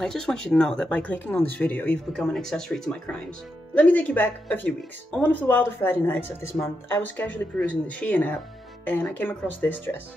I just want you to know that by clicking on this video, you've become an accessory to my crimes. Let me take you back a few weeks. On one of the wilder Friday nights of this month, I was casually perusing the Shein app and I came across this dress.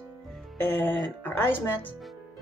And our eyes met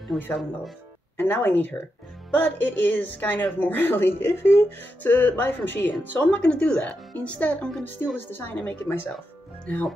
and we fell in love. And now I need her. But it is kind of morally iffy to buy from Shein, so I'm not gonna do that. Instead, I'm gonna steal this design and make it myself. Now,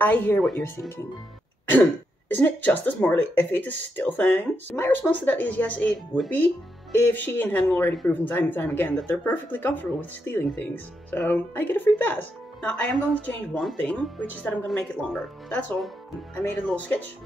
I hear what you're thinking. Isn't it just as morally iffy to steal things? My response to that is yes, it would be, if Shein hadn't already proven time and time again that they're perfectly comfortable with stealing things. So I get a free pass. Now I am going to change one thing, which is that I'm going to make it longer. That's all. I made a little sketch.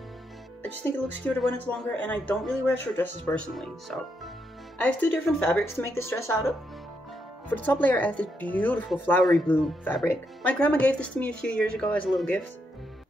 I just think it looks cuter when it's longer and I don't really wear short dresses personally, so. I have two different fabrics to make this dress out of. For the top layer I have this beautiful flowery blue fabric. My grandma gave this to me a few years ago as a little gift.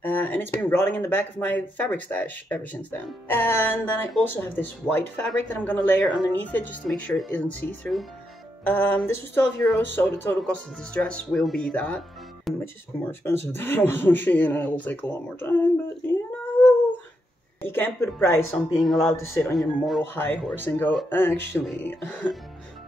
Uh, and it's been rotting in the back of my fabric stash ever since then. And then I also have this white fabric that I'm gonna layer underneath it just to make sure it isn't see-through. Um, this was 12 euros, so the total cost of this dress will be that. Which is more expensive than it was on and it will take a lot more time, but you know. You can't put a price on being allowed to sit on your moral high horse and go, actually,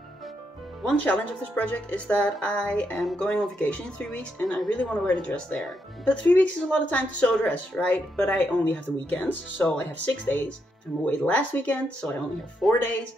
One challenge of this project is that I am going on vacation in three weeks and I really want to wear the dress there. But three weeks is a lot of time to sew a dress, right? But I only have the weekends, so I have six days. I'm away the last weekend, so I only have four days.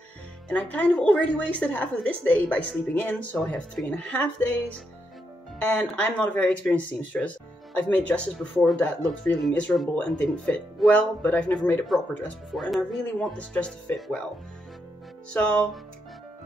And I kind of already wasted half of this day by sleeping in, so I have three and a half days. And I'm not a very experienced seamstress. I've made dresses before that looked really miserable and didn't fit well, but I've never made a proper dress before, and I really want this dress to fit well. So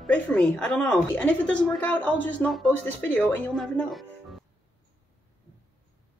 Pray for me, I don't know. And if it doesn't work out, I'll just not post this video and you'll never know.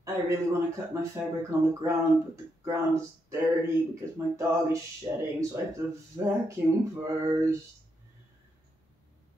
I really want to cut my fabric on the ground, but the ground is dirty because my dog is shedding, so I have to vacuum first.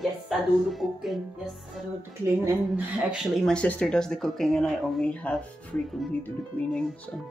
Yes, I do the cooking. Yes, I do the cleaning. Actually, my sister does the cooking and I only have frequently do the cleaning, so...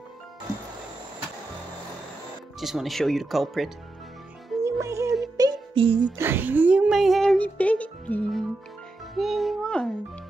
Just want to show you the culprit. You my hairy baby. you my hairy baby. Here you are.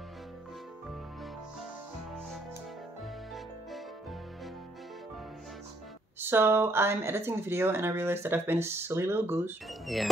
So I'm editing the video and I realized that I've been a silly little goose. Yeah,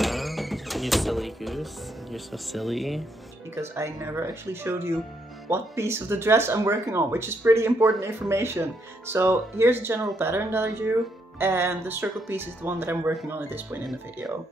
you silly goose. You're so silly. Because I never actually showed you what piece of the dress I'm working on, which is pretty important information. So here's a general pattern that I drew and the circle piece is the one that I'm working on at this point in the video.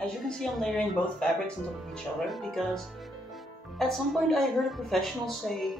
As you can see I'm layering both fabrics on top of each other because at some point I heard a professional say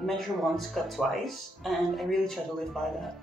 measure once, cut twice and I really try to live by that.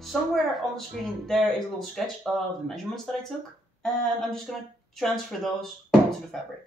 Somewhere on the screen there is a little sketch of the measurements that I took and I'm just gonna transfer those onto the fabric.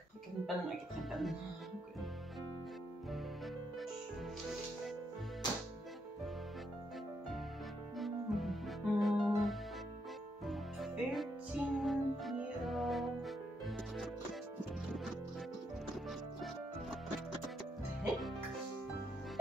Pen.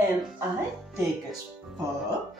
And I think as fuck.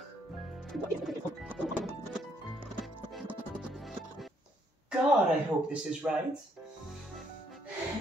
God, I hope this is right.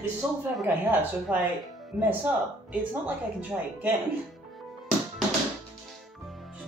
This is all the fabric I have, so if I mess up, it's not like I can try again. Just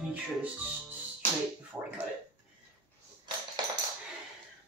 make sure this is straight before I cut it.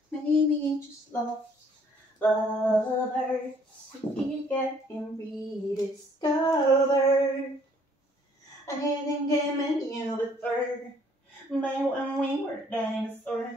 Maybe just lost lovers we get and rediscovered. I didn't get many you third, but when we were dinosaurs.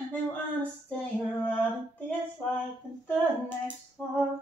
I wanna stay with this life and the next one.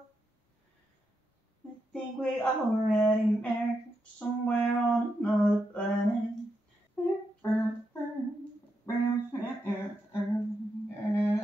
I think we already married somewhere on another planet.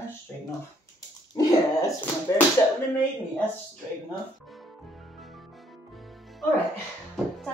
That's straight enough. Yeah, that's what my parents they made me. That's straight enough. Alright,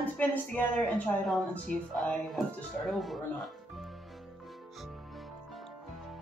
time to pin this together and try it on and see if I have to start over or not.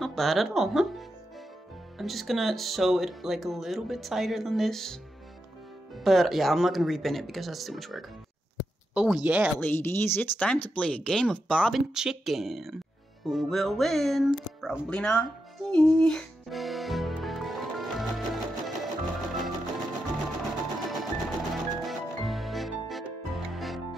Not bad at all, huh? I'm just gonna sew it like a little bit tighter than this. But yeah, I'm not gonna repin it because that's too much work. Oh yeah, ladies, it's time to play a game of Bobbin Chicken. Who will win? Probably not me.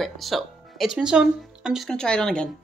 Okay, so it's been sewn. I'm just gonna try it on again.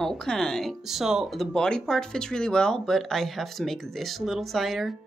Okay, so the body part fits really well, but I have to make this a little tighter.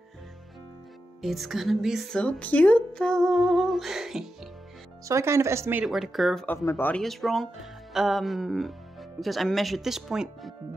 It's gonna be so cute though. so I kind of estimated where the curve of my body is wrong. Um, because I measured this point,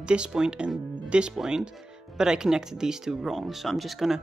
this point, and this point, but I connected these two wrong. So I'm just gonna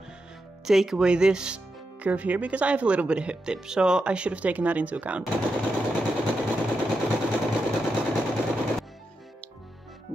take away this curve here because I have a little bit of hip dip. So I should have taken that into account.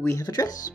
We have a dress.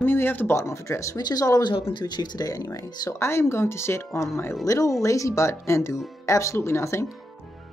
I mean, we have the bottom of a dress, which is all I was hoping to achieve today anyway. So I am going to sit on my little lazy butt and do absolutely nothing.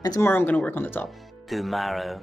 And tomorrow I'm going to work on the top. Tomorrow.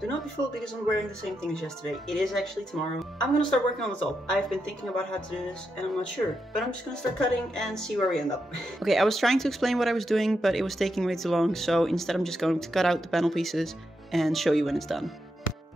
Do not be fooled because I'm wearing the same thing as yesterday. It is actually tomorrow. I'm going to start working on the top. I've been thinking about how to do this and I'm not sure. But I'm just going to start cutting and see where we end up. okay, I was trying to explain what I was doing, but it was taking way too long. So instead I'm just going to cut out the panel pieces and show you when it's done.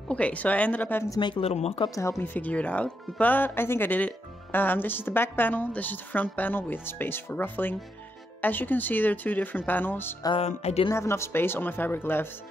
Okay, so I ended up having to make a little mock-up to help me figure it out, but I think I did it. Um, this is the back panel, this is the front panel with space for ruffling. As you can see, there are two different panels. Um, I didn't have enough space on my fabric left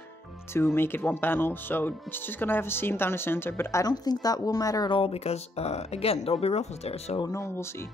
to make it one panel, so it's just gonna have a seam down the center, but I don't think that will matter at all because, uh, again, there'll be ruffles there, so no one will see.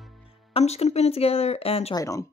I'm just gonna pin it together and try it on.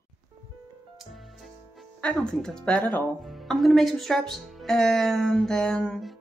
I don't think that's bad at all. I'm gonna make some straps and then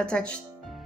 attach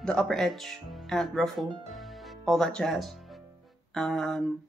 the upper edge and ruffle, all that jazz. Um,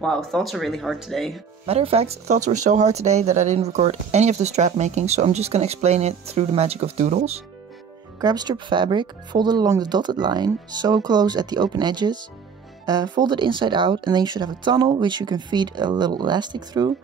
wow, thoughts are really hard today. Matter of fact, thoughts were so hard today that I didn't record any of the strap making, so I'm just gonna explain it through the magic of doodles. Grab a strip of fabric, fold it along the dotted line, sew close at the open edges, uh, fold it inside out, and then you should have a tunnel which you can feed a little elastic through.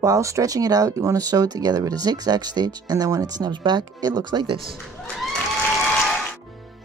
While stretching it out, you want to sew it together with a zigzag stitch and then when it snaps back, it looks like this.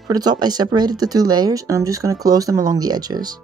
For the top, I separated the two layers and I'm just going to close them along the edges.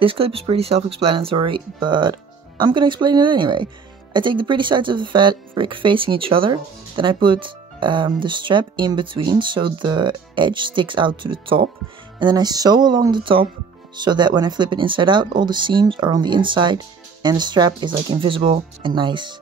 This clip is pretty self-explanatory, but I'm going to explain it anyway. I take the pretty sides of the fabric facing each other, then I put um, the strap in between so the edge sticks out to the top, and then I sew along the top so that when I flip it inside out, all the seams are on the inside and the strap is like invisible and nice.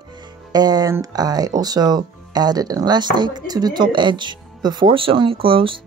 And I also added an elastic to the top edge before sewing it closed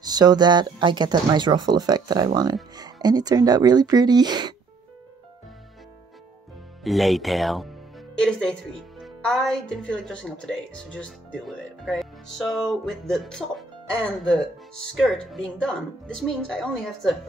so that I get that nice ruffle effect that I wanted. And it turned out really pretty. Later. It is day three. I didn't feel like dressing up today, so just deal with it, okay? So with the top and the skirt being done, this means I only have to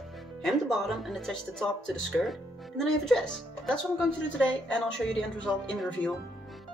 hem the bottom and attach the top to the skirt, and then I have a dress. That's what I'm going to do today, and I'll show you the end result in the review,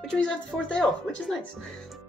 which means I have the fourth day off, which is nice.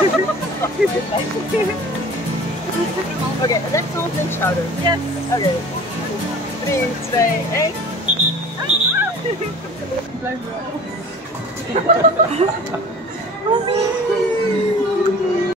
Okay, let's all jump shout Yes. Oké. 3, 2, 1. Blijf wel.